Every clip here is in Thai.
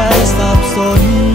guys stop stoning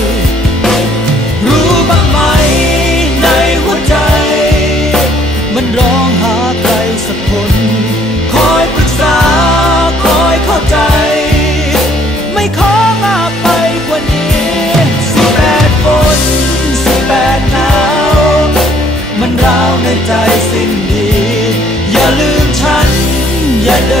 Yeah,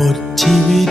บทชีวิต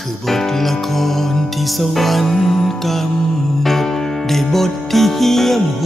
คือบทละครที่สวรรค์กำหนด ได้บทที่เฮี้ยมโห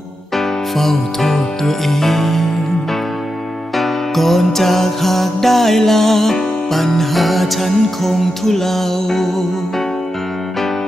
ด เฝ้าโทษตัวเอง ก่อนจากหากได้ลา ปัญหาฉันคงทุเลา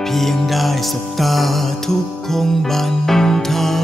เพียงได้สบตาทุกคงบันเทา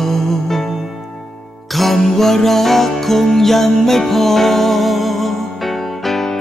คำว่ารักคงยังไม่พอ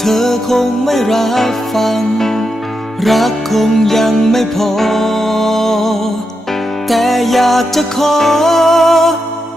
ธอคงไม่รับฟัง รักคงยังไม่พอ แต่อยากจะขอ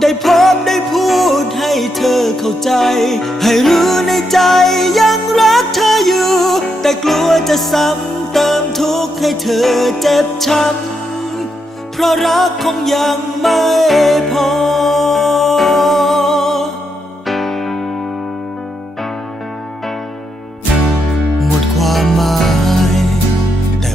ได้พบได้พูดให้เธอเข้าใจ ให้รู้ในใจยังรักเธออยู่ แต่กลัวจะซ้ำเติมทุกข์ให้เธอเจ็บช้ำเพราะรักคงยังไม่พอ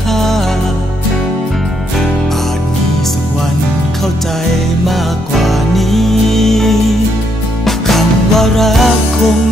ค่า อาจมีสักวันเข้าใจมากกว่านี้ คำว่ารักคง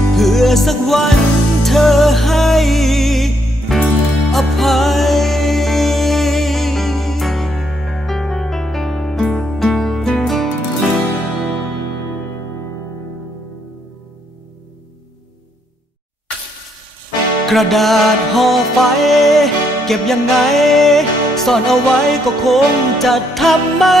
ก็คงจะทำไม่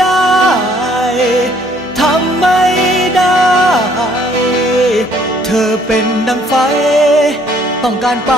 ได้ ทำไม่ได้ เธอเป็นดังไฟ ต้องการไป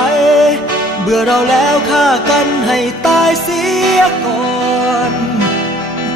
เบื่อเราแล้วฆ่ากันให้ตายเสียก่อน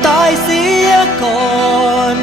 ตายเสียก่อน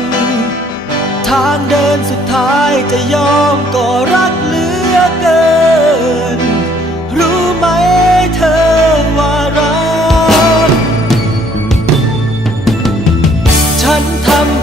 ทางเดินสุดท้ายจะยอมก็รักเหลือเกิน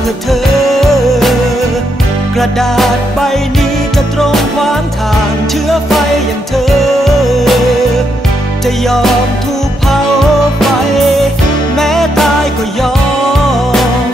เพื่อเธอ กระดาษใบนี้จะตรงขวางทางเชื้อไฟอย่างเธอ จะยอมถูกเผาไฟ แม้ตายก็ยอม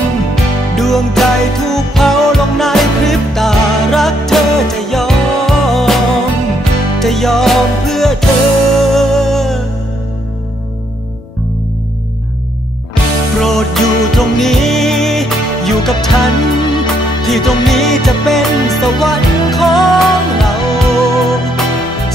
ดวงใจถูกเผาลงในพริบตารักเธอจะยอม จะยอมเพื่อเธอโปรดอยู่ตรงนี้ กับฉัน ที่ตรงนี้จะเป็นสวรรค์ของเรา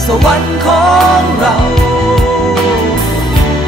สวรรค์ของเรา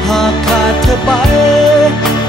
หากขาดเธอไป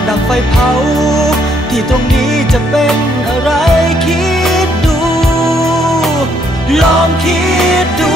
ดังไฟเผา ที่ตรงนี้จะเป็นอะไรคิดดู ลองคิดดู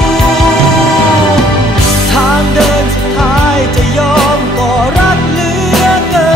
ทางเดินสุดท้ายจะยอมก็รักเหลือเกิ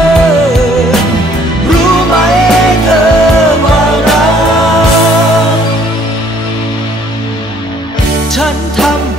น รู้ไหมเธอ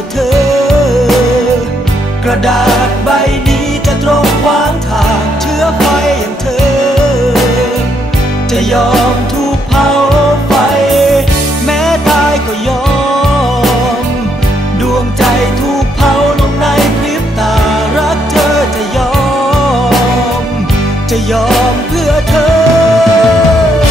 ที่เธอ กระดาษใบนี้จะตรงขวางทางเชื้อไฟอย่างเธอ จะยอม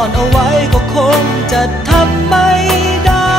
ซ่อนเอาไว้ก็คงจะทำไม่ได้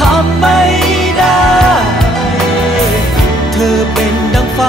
ทำไม่ได้ เธอเป็นดังไฟ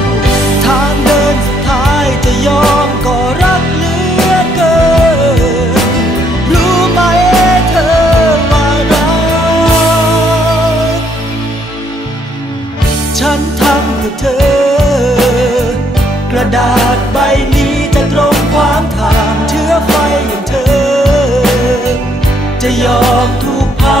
ยอมถูกเผา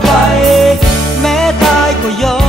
ไฟ แม้ตายก็ยอ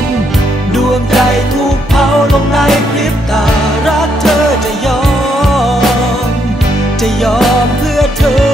ม ดวงใจถูกเผาลงในพริบตารักเธอจะยอม จะยอมเพื่อเธอ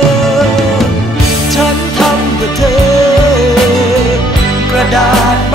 ฉันทำเพื่อเธอ กระดาษ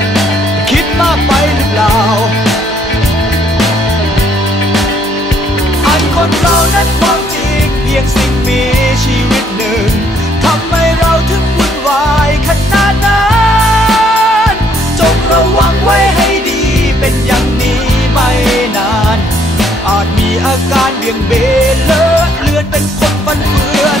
าการเบี่ยงเบนเลอะเลือนเป็นคนฟันเฟือน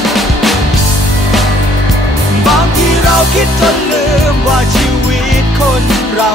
บางที่เราคิดจนลืมว่าชีวิตคนเรา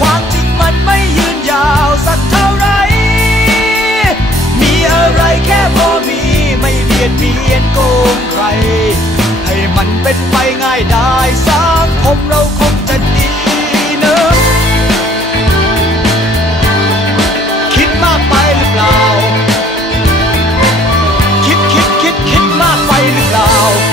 ความจริงมันไม่ยืนยาวสักเท่าไร มีอะไรแค่พอมีไม่เบียดเบียนโกงใคร ให้มันเป็นไปง่ายได้สังคมเราคงจะดี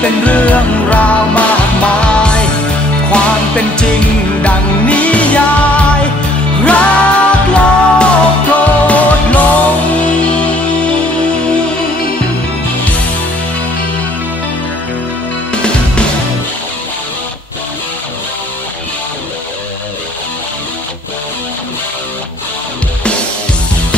เป็นเรื่องราวมากมาย ความเป็นจริงดังนี้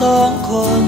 สองคน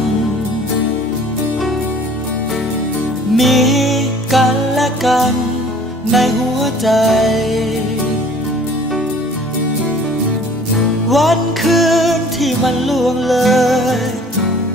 มีกันและกันในหัวใจ วันคืนที่มันล่วงเลย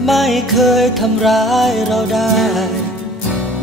ไม่เคยทำร้ายเราได้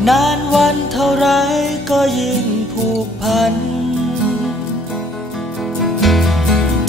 นานวันเท่าไรก็ยิ่งผูกพัน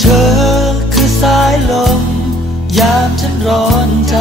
เธอคือสายลม ยามฉันร้อนใจ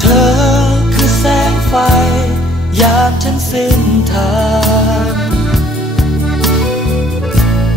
เธอคือแสงไฟ ยามฉันสิ้นทาง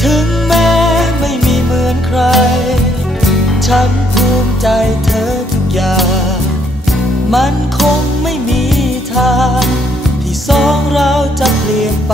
ถึงแม้ไม่มีเหมือนใคร ฉันภูมิใจเธอทุกอย่าง มันคงไม่มีทาง ที่สองเราจะเปลี่ยนไป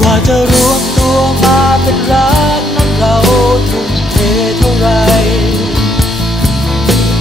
กว่าจะรู้ รักนั้นเราทุ่มเทเท่าไร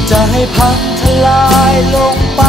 จะให้พังทลายลงไป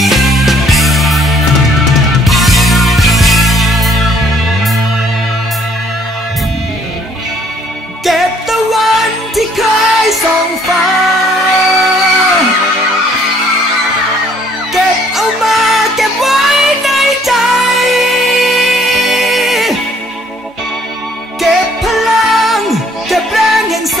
เก็บพลัง เก็บแรงแห่งแส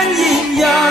งยิ่งใหญ่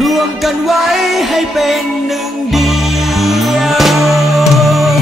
รวมกันไว้ให้เป็นหนึ่งเดียว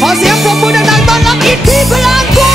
ขอเสียงปรบมือดังๆต้อนรับอิทธิพลังกู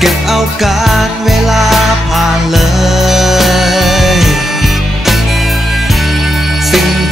เก็บเอาการเวลาผ่านเลย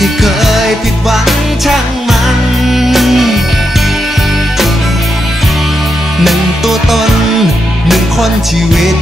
ที่เคยผิดหวังช่างมัน หนึ่งตัวตนหนึ่งคนชีวิต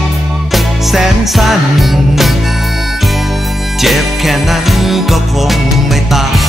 แสนสั้น เจ็บแค่นั้นก็คงไม่ตาย